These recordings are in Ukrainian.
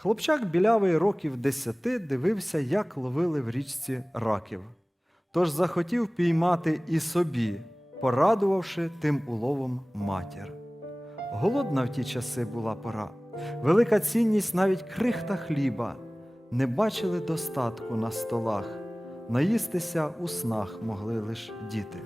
Хлопчак білявий років десяти дивився, як ловили в річці раків. Тож захотів піймати і собі, порадувавши тим уловом матір. Голодна в ті часи була пора, велика цінність навіть крихта хліба. Не бачили достатку на столах, наїстися у снах могли лиш діти.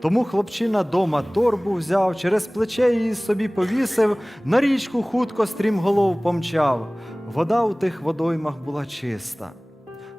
Тому хлопчина дома торбу взяв, через плече її собі повісив, на річку хутко стрімголов помчав. Вода у тих водоймах була чиста.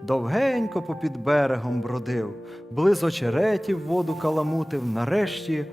Довгенько попід берегом бродив, близ очеретів воду каламутив, нарешті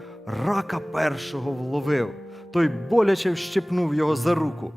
рака першого вловив. Той боляче вщипнув його за руку.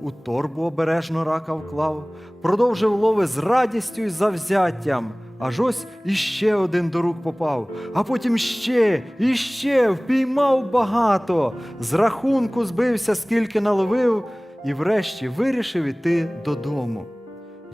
У торбу обережно рака вклав, продовжив лови з радістю й завзяттям. Аж ось іще один до рук попав, а потім ще, і ще впіймав багато. З рахунку збився, скільки наловив, і врешті вирішив іти додому.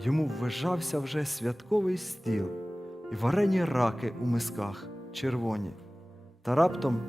Йому ввижався вже святковий стіл, і варені раки у мисках червоні. Та раптом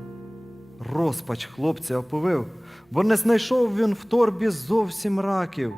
розпач хлопця оповив, бо не знайшов він в торбі зовсім раків.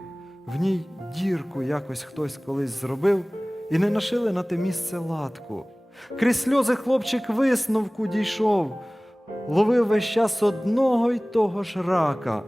В ній дірку якось хтось колись зробив, і не нашили на те місце латку. Крізь сльози хлопчик висновку дійшов, ловив весь час одного й того ж рака.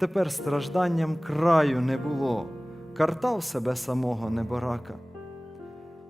Тепер стражданням краю не було, картав себе самого неборака.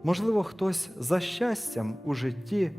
Можливо, хтось за щастям у житті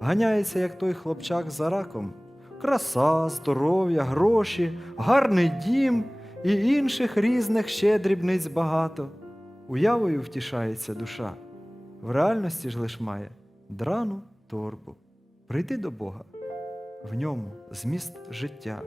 ганяється, як той хлопчак за раком. Краса, здоров'я, гроші, гарний дім і інших різних ще дрібниць багато. Уявою втішається душа. В реальності ж лиш має драну торбу. Прийти до Бога. В ньому зміст життя.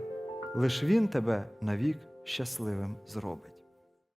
Лиш Він тебе навік щасливим зробить.